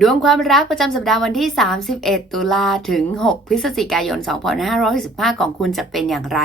ดวงความรักประจำสัปดาห์วันที่ 31 ตุลาถึง 6 พฤศจิกายน 2565 ของคุณจะเป็นอย่างไร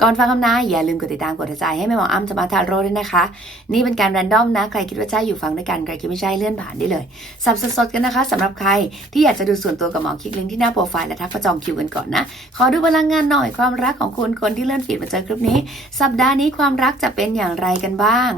ก่อนฟังคำนายอย่าลืมกดติดตามกดใจให้แม่หมออ้ำจะมาทาโร่ด้วยนะคะ นี่เป็นการแรนดอมนะ ใครคิดว่าใช่อยู่ฟังด้วยกัน ใครคิดไม่ใช่เลื่อนผ่านได้เลย สับสดๆกันนะคะสำหรับใครที่อยากจะดูส่วนตัวกับหมอคลิกลิงก์ที่หน้าโปรไฟล์และทักประจองคิวกันก่อนนะ ขอดูพลังงานหน่อยความรักของคุณคนที่เลื่อนฟีดมาเจอคลิปนี้ สัปดาห์นี้ความรักจะเป็นอย่างไรกันบ้าง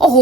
โอ้โห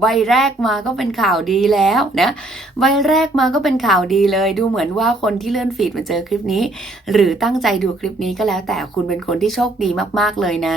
ใบแรกมาก็เป็นข่าวดีแล้วนะใบแรกมาก็เป็นข่าวดีเลย ดูเหมือนว่าคนที่เลื่อนฟีดมาเจอคลิปนี้ หรือตั้งใจดูคลิปนี้ก็แล้ว แต่คุณเป็นคนที่โชคดีมากๆเลยนะ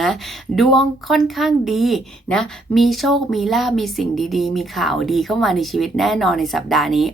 ดวงค่อนข้างดีนะ มีโชคมีลาบมีสิ่งดีๆ มีข่าวดีเข้ามาในชีวิตแน่นอนในสัปดาห์นี้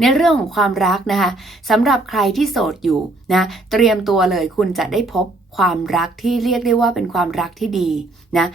ในเรื่องของความรักนะคะสำหรับใครที่โสดอยู่นะ เตรียมตัวเลยคุณจะได้พบ ความรักที่เรียกได้ว่าเป็นความรักที่ดีนะ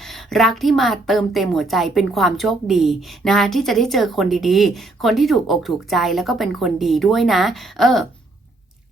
รักที่มาเติมเต็มหัวใจเป็นความโชคดีนะคะที่จะได้เจอคนดีๆ คนที่ถูกอกถูกใจแล้วก็เป็นคนดีด้วยนะ เออ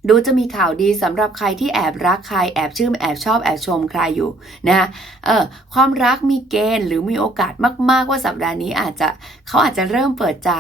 ดูจะมีข่าวดีสำหรับใครที่แอบรักใครแอบชื่นแอบชอบแอบชมใครอยู่นะคะเออความรักมีเกณฑ์หรือมีโอกาสมาก ๆ ว่าสัปดาห์นี้อาจจะเขาอาจจะเริ่มเปิดใจ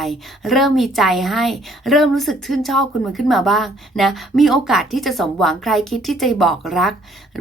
เริ่มมีใจให้ เริ่มรู้สึกชื่นชอบคุณมันขึ้นมาบ้างนะมีโอกาสที่จะสมหวังใครคิดที่จะบอกรัก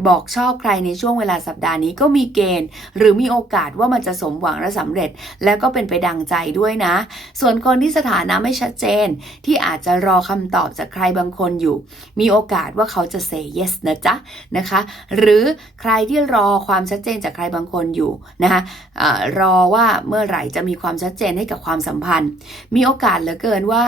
บอกชอบใครในช่วงเวลาสัปดาห์นี้ก็มีเกณฑ์ หรือมีโอกาสว่ามันจะสมหวังและสำเร็จ แล้วก็เป็นไปดังใจด้วยนะ ส่วนคนที่สถานะไม่ชัดเจน ที่อาจจะรอคำตอบจากใครบางคนอยู่มีโอกาสว่าเขาจะ say yes นะจ๊ะนะคะ หรือใครที่รอความชัดเจนจากใครบางคนอยู่นะคะออรอว่าเมื่อไหร่จะมีความชัดเจนให้กับความสัมพันธ์ มีโอกาสเหลือเกินว่า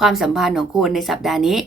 ความสัมพันธ์ของคุณในสัปดาห์นี้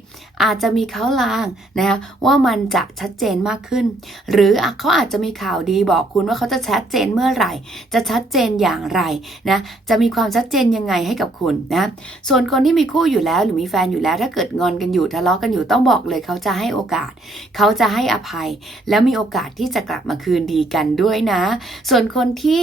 อาจจะมีเขาลางนะคะว่ามันจะชัดเจนมากขึ้น หรืออเขาอาจจะมีข่าวดีบอกคุณว่าเขาจะชัดเจนเมื่อไหร่ จะชัดเจนอย่างไรนะจะมีความชัดเจนยังไงให้กับคุณนะส่วนคนที่มีคู่อยู่แล้วหรือมีแฟนอยู่แล้ว ถ้าเกิดงอนกันอยู่ทะเลาะกันอยู่ต้องบอกอกเลยเขาจะให้โอกาส เขาจะให้อภัย แล้วมีโอกาสที่จะกลับมาคืนดีกันด้วยนะ ส่วนคนที่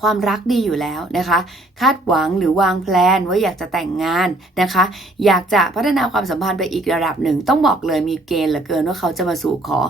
ความรักดีอยู่แล้วนะคะ คาดหวังหรือวางแพลนว่าอยากจะแต่งงานนะคะ อยากจะพัฒนาความสัมพันธ์ไปอีกระดับหนึ่ง ต้องบอกเลยมีเกณฑ์เหลือเกินว่าเขาจะมาสู่ขอ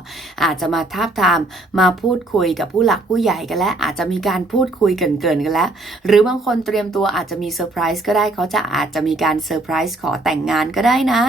อาจจะมาทาบทามมาพูดคุยกับผู้หลักผู้ใหญ่กันแล้ว อาจจะมีการพูดคุยเกินๆกันแล้ว หรือบางคนเตรียมตัวอาจจะมีเซอร์ไพรส์ก็ได้เขาจะอาจจะมีการเซอร์ไพรส์ขอแต่งงานก็ได้นะ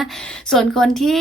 ส่วนคนที่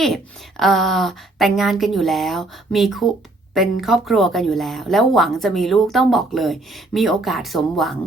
แต่งงานกันอยู่แล้ว มีคู่ เป็นครอบครัวกันอยู่แล้ว แล้วหวังจะมีลูกต้องบอกเลย มีโอกาสสมหวัง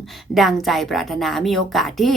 ดังใจปรารถนามีโอกาสที่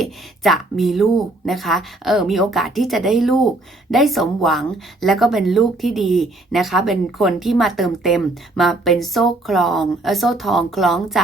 จะมีลูกนะคะเออมีโอกาสที่จะได้ลูก ได้สมหวังแล้วก็เป็นลูกที่ดีนะคะ เป็นคนที่มาเติมเต็มมาเป็นโซ่คลองเออโซ่ทองคล้องใจ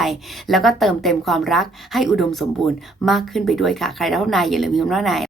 แล้วก็เติมเต็มความรักให้อุดมสมบูรณ์มากขึ้นไปด้วยค่ะ ใครรับนายอย่าลืมพิมพ์ว่านาย